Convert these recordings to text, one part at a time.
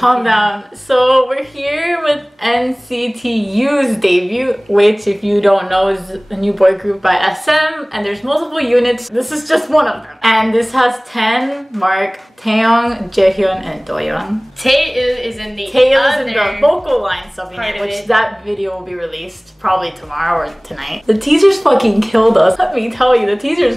Calm down. So we're here with NCT U's debut, which if you don't know is a new boy group by SM and there's multiple units. This is just one of them. And this has 10, Mark, Taeyong, Jaehyun, and Doyoung. Tae is in the Taeyong is in the vocal line part which that video will be released probably tomorrow or tonight. The teasers fucking killed us. Let me tell you, the teasers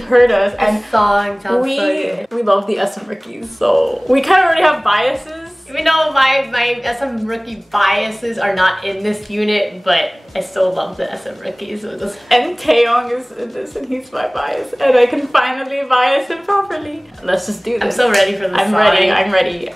hurt us and song we so we love the SM rookies, so we kind of already have biases. Even though my my SM rookie biases are not in this unit, but I still love the SM rookies. So just And Taeyong is in this, and he's my bias, and I can finally bias him properly. Let's just do this. I'm so ready for this. I'm song. ready. I'm ready.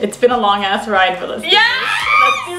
It's been a long ass ride, but let's do yeah. Let's do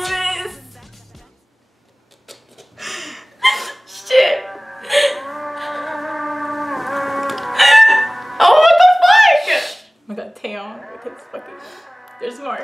There's more.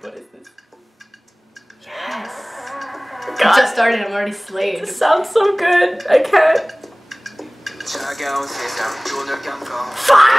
What is this? Yes. God. Just started. I'm already slayed. This sounds so good. I can't. Fuck.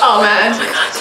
Oh man. God.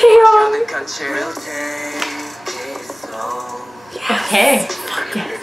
Yes. Okay. Fuck yes.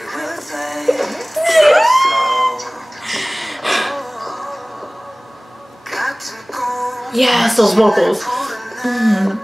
Yes, those vocals. Mm.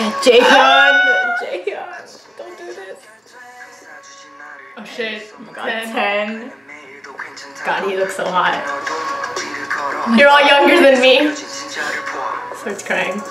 Yeah, Jaehyun. Jaehyun. Don't do this. Oh shit. Oh my god, 10. 10. God, he looks so hot. Oh You're all younger than me. Starts crying.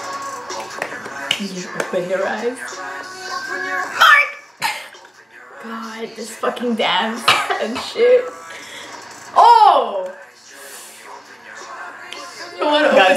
You open your eyes. Mark! God, this fucking dance and shit.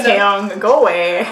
Taeyong, go away.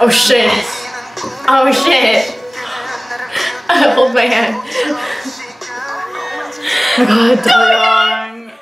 Oh shit. Oh shit. I hold my hand. oh my god, Doyoung.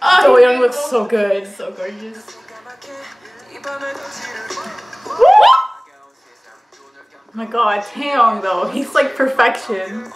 Oh, looks so good. So gorgeous my god, Taeyong though, he's like perfection.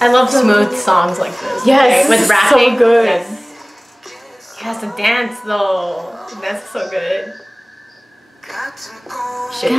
I love smooth songs like this. Yes, With rapping. so good. Yes. He has to dance though. That's so good. Shit.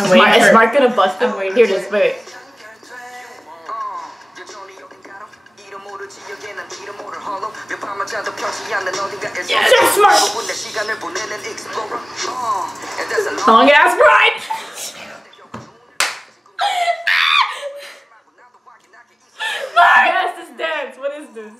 Waiting Mark, is Mark gonna bust him? I'm Here it is, it. Wait. Yes, Mark. Long ass ride! yes, this dance, what is this?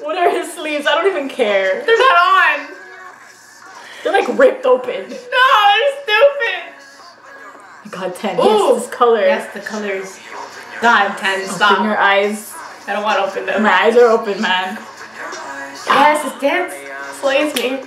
What are his sleeves? I don't even care. They're not on. They're like ripped open. No, they're stupid. My god, 10. Ooh. Yes, this color. Yes, the colors. God, ten. Open Stop. your eyes. I don't want to open them. My eyes are open, man. Yes, this dance slays me.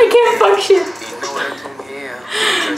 I can't function.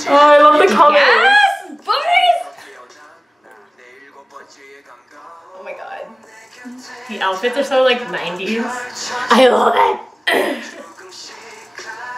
Oh, I love the colors. Yes, boys. Oh my god. The outfits are so like 90s. I love it.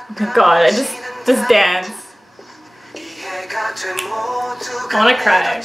Oh my god, I just just dance. I want to cry.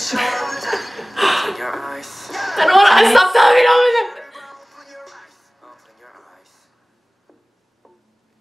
I don't want to stop telling me over.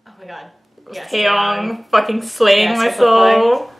Oh my god. Yes. Taeyong fucking slaying Yes, my soul.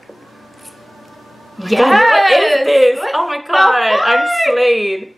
Yes. God, what is this? What oh my god, I'm slayed.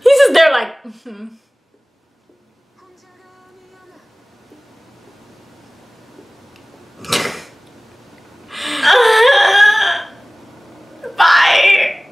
He's just there like, mm-hmm mhm. Bye.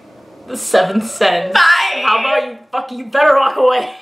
The seventh sense. Bye. How about you fucking, you better walk away.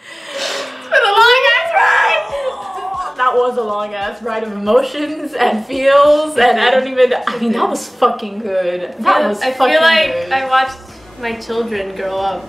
It's been a long ass ride. That was a long ass ride of emotions and feels, and I don't even, I mean, that was fucking good. That was I fucking feel like good. I watched my children grow up.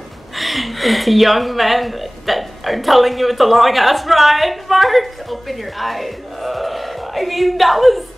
Into young men that are telling you it's a long ass ride, Mark. Open your eyes. Uh, I mean, that was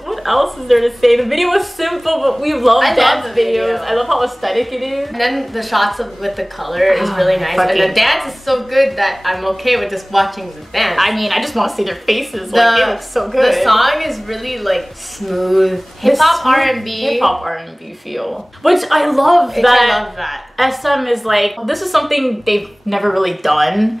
what else is there to say? The video was simple, but we love I love dance the video. videos. I love how aesthetic it is. And then the shots of with the color is ah, really nice, and the dance is so good that I'm okay with just watching the dance. I mean, I just want to see their faces. like, they look so good. The song is really like smooth hip hop R and B. hip hop R and B feel, which I love. Which that I love that. SM is like this is something they've never really done.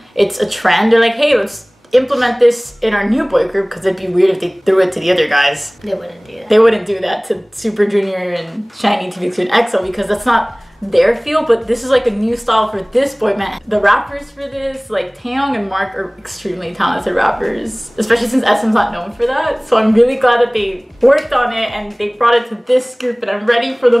It's a trend. They're like, hey, let's implement this in our new boy group because it'd be weird if they threw it to the other guys. They wouldn't do that. They wouldn't do that to Super Junior and SHINee TVX and EXO because that's not their feel. But this is like a new style for this boy band. The rappers for this, like Taeyong and Mark, are extremely talented rappers, especially since SM's not known for that. So I'm really glad that they worked on it and they brought it to this group. And I'm ready for the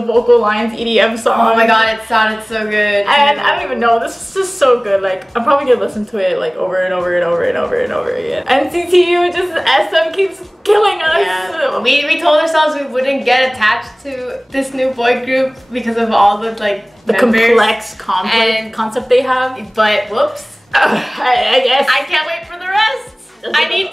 Vocal Lines EDM song. Oh my god, it sounded so good. And I don't even know, this is just so good. Like, I'm probably gonna listen to it like over and over and over and over and over again. NCT U, just SM keeps killing us. Yeah. We, we told ourselves we wouldn't get attached to this new boy group because of all the like the members. complex complex And- concept they have. But whoops, I, I guess. I can't wait for the rest. I need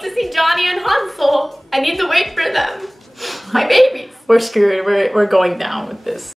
to see Johnny and Hansol. I need to wait for them. My babies. we're screwed. We're, we're going down with this.